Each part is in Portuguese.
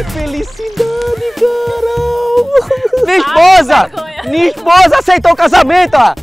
Que felicidade, Carol! Minha esposa! vergonha. Minha esposa aceitou o casamento, ó!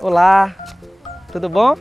Olá, tudo bom?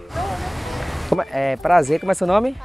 Como é, é, prazer, como é seu nome?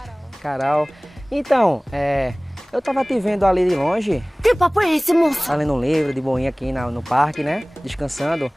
Carol. Então, é, eu tava te vendo ali de longe, Que papo é esse, moço? tá lendo um livro de boinha aqui na- no parque, né? Descansando.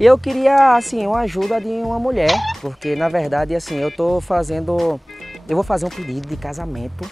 E eu queria, assim, uma ajuda de uma mulher, porque na verdade, assim, eu tô fazendo. Eu vou fazer um pedido de casamento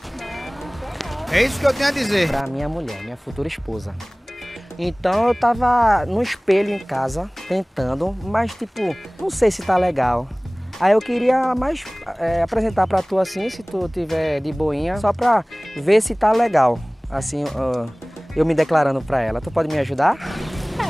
É isso que eu tenho a dizer. pra minha mulher, minha futura esposa. Então eu tava no espelho em casa, tentando, mas tipo, não sei se tá legal. Aí eu queria mais é, apresentar pra tu assim, se tu tiver de boinha, só pra ver se tá legal. Assim, ó, eu me declarando pra ela. Tu pode me ajudar?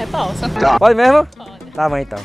É, posso. Pode mesmo? Pode. Tá bom então.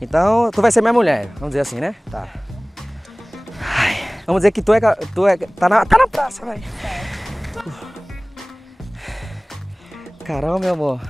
Então, tu vai ser minha mulher, vamos dizer assim, né? Tá. Ai, vamos dizer que tu é. Tu é tá, na, tá na praça, vai. Caramba, meu amor.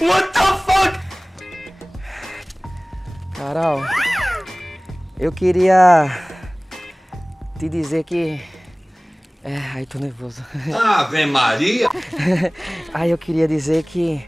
What the fuck? Carol, eu queria te dizer que. É, ai, tô nervoso. Ave Maria! Ai, eu queria dizer que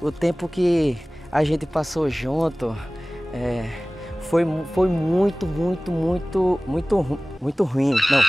o tempo que a gente passou junto é, foi, foi muito, muito, muito, muito, muito ruim. Não.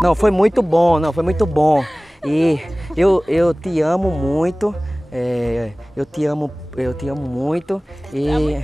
Não, foi muito bom, não, foi muito bom. E eu, eu te amo muito. é, eu te amo, eu te amo muito. E.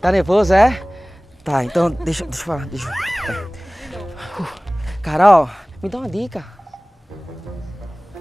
Tá nervoso, é? Tá, então deixa, deixa eu falar. Deixa, eu-. Uh, Carol, me dá uma dica.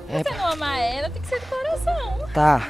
Você não ama ela, tem que ser do coração. Tá,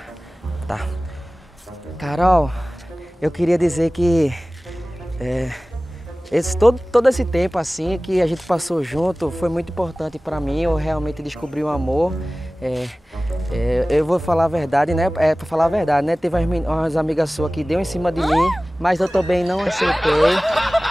tá. Carol, eu queria dizer que é, esse, todo, todo esse tempo assim que a gente passou junto foi muito importante pra mim. Eu realmente descobri o amor. É, é, eu vou falar a verdade, né? É pra falar a verdade, né? Teve umas, umas amigas suas que deu em cima de mim, mas eu também não aceitei.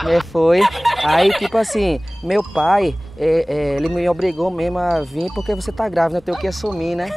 Né? Foi. Aí, tipo assim, meu pai, é, é, ele me obrigou mesmo a vir porque você tá grávida, eu tenho que assumir, né?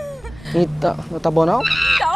Então, não tá bom não? Tá.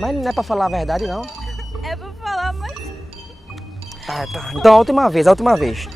Mas não é pra falar a verdade, não. É pra falar, mas. Tá, tá. Então a última vez, a última vez.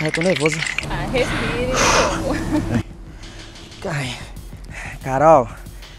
Ai, tô nervoso. Ah, respire. Ai. Carol,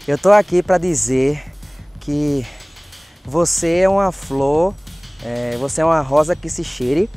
eu tô aqui pra dizer que você é uma flor, é, você é uma rosa que se cheire.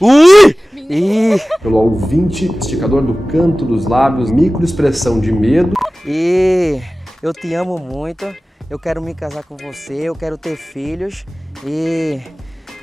Ui! E, pelo ouvinte, esticador do canto dos lábios, microexpressão de medo. e eu te amo muito. Eu quero me casar com você, eu quero ter filhos. E,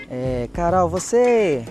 é, Carol, você,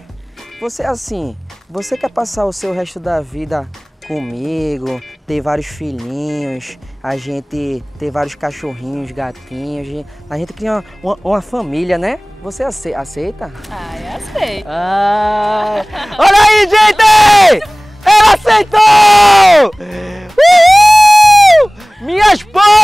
você assim, você quer passar o seu resto da vida comigo, ter vários filhinhos, a gente ter vários cachorrinhos, gatinhos, a gente- a gente criar uma, uma família, né? Você ace- aceita? Ai, aceito. Ah, olha aí, gente! Ela aceitou!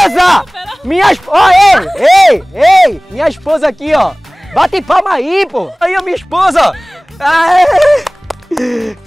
Minha esposa! Minha esposa! Ei, ei, ei! Minha esposa aqui, ó! Bate palma aí, pô! Aí, ó, minha esposa! Aê!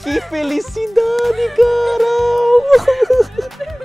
Que felicidade, Carol!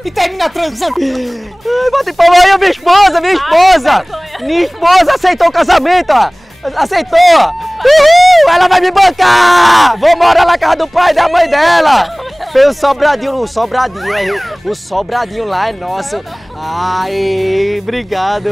E termina a transição. Ai, bate palma aí, minha esposa, minha esposa! Minha esposa aceitou o casamento, ó! Aceitou! Uhul! Ela vai me bancar! Vou morar na casa do pai e da mãe dela! Fez o sobradinho, o sobradinho, aí, o sobradinho lá é nosso. Ai, obrigado!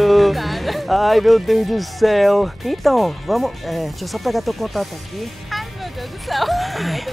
Ai, meu Deus do céu! Então, vamos. é, deixa eu só pegar teu contato aqui. Ai, meu Deus do céu.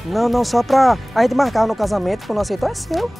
Não, não, só pra a gente marcar no casamento, quando não aceitou é seu.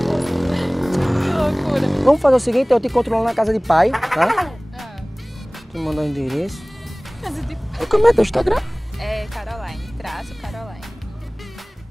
Que loucura. Vamos fazer o seguinte, eu te controlo na casa de pai, tá? Ah, Tu mandar o endereço. mas eu digo- E como é teu Instagram? É Caroline, traço Caroline.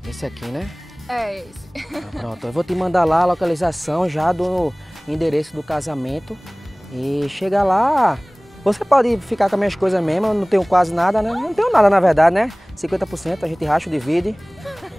Esse aqui, né? É esse. Ah, pronto, eu vou te mandar lá a localização já do endereço do casamento. E chega lá. Você pode ficar com as minhas coisas mesmo, eu não tenho quase nada, né? Não tenho nada na verdade, né? 50% a gente racha, divide.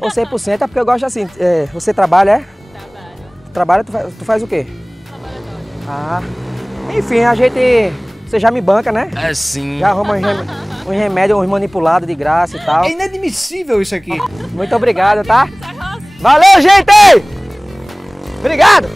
Ou 100% é porque eu gosto assim. é, você trabalha, é? Trabalho. Trabalha, tu faz, tu faz o quê? Laboratório. Ah. Enfim, a gente. Você já me banca, né? É sim. Já arruma um remédios, uns manipulados de graça e tal. É inadmissível isso aqui. Muito obrigado, tá? Valeu, gente! Obrigado!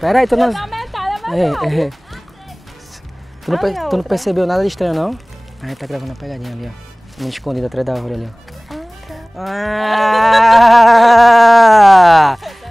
Peraí, tô na... É, é. Tu não, Ah, per- tu não percebeu nada de estranho, não? A gente tá gravando a pegadinha ali, ó. Me escondido atrás da árvore ali, ó. Ah,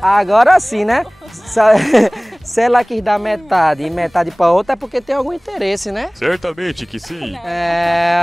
agora sim, né? Se ela quis dar metade e metade pra outra é porque tem algum interesse, né? Certamente que sim. É,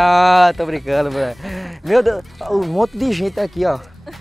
ó, tô brincando, velho. Meu Deus, um monte de gente aqui, ó.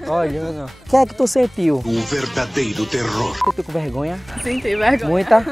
Olhando, ó. O que é que tu sentiu? Um verdadeiro terror. Tu com vergonha? Senti vergonha. Muita?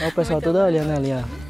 Olha o pessoal todo olhando ali, ó.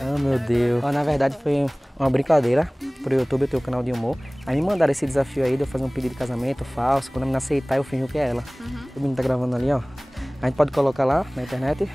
Ah, meu Deus. Ó, na verdade foi uma brincadeira pro YouTube, eu tenho um canal de humor. Aí me mandaram esse desafio aí de eu fazer um pedido de casamento falso. Quando a menina aceitar, eu finjo que é ela. O menino tá gravando ali, ó. A gente pode colocar lá na internet.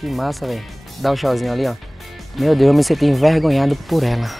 Que massa, velho. Dá um tchauzinho ali, ó. Meu Deus, eu me senti envergonhado por ela.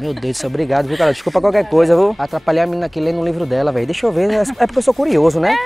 Meu Deus do céu, obrigado, viu, cara? Desculpa qualquer coisa, viu? Atrapalhar a menina aqui lendo um livro dela, velho. Deixa eu ver, é é porque eu sou curioso, né?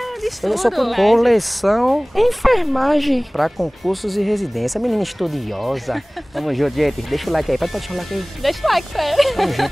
eu sou tudo, cu- né? coleção enfermagem para concursos e residência. Menina estudiosa. Tamo junto, gente. Deixa o like aí. Pode deixar o like aí. Deixa o like pra ele. Tamo junto.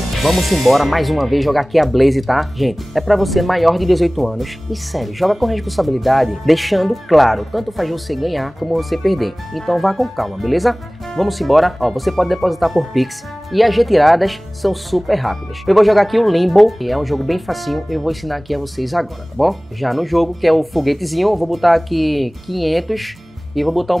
Vamos embora mais uma vez jogar aqui a Blaze, tá? Gente, é pra você maior de 18 anos. E sério, joga com responsabilidade, deixando claro, tanto faz você ganhar como você perder. Então vá com calma, beleza? Vamos embora. Ó, você pode depositar por Pix e as retiradas são super rápidas. Eu vou jogar aqui o Limbo, que é um jogo bem facinho. Eu vou ensinar aqui a vocês agora, tá bom? Já no jogo, que é o foguetezinho, vou botar aqui 500 e vou botar um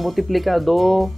multiplicador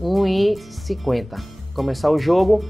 1,50. Começar o jogo.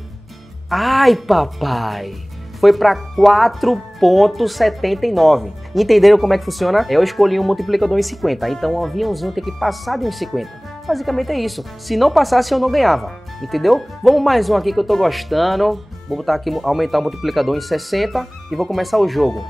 Ai, papai! Foi para 4.79. Entenderam como é que funciona? Eu escolhi um multiplicador em 50, então o aviãozinho tem que passar de uns 50. Basicamente é isso. Se não passasse, eu não ganhava. Entendeu? Vamos mais um aqui que eu tô gostando. Vou botar aqui, aumentar o multiplicador em 60 e vou começar o jogo.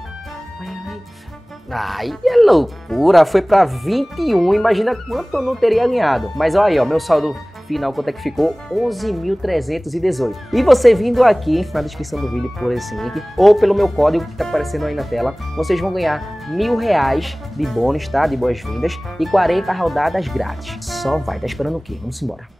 Ai, é loucura. Foi para 21. Imagina quanto eu não teria ganhado. Mas olha aí, ó, meu saldo final quanto é que ficou? 11.318. E você vindo aqui na descrição do vídeo por esse link ou pelo meu código que está aparecendo aí na tela, vocês vão ganhar mil reais de bônus, tá? De boas-vindas e 40 rodadas grátis. Só vai, tá esperando o quê? Vamos embora.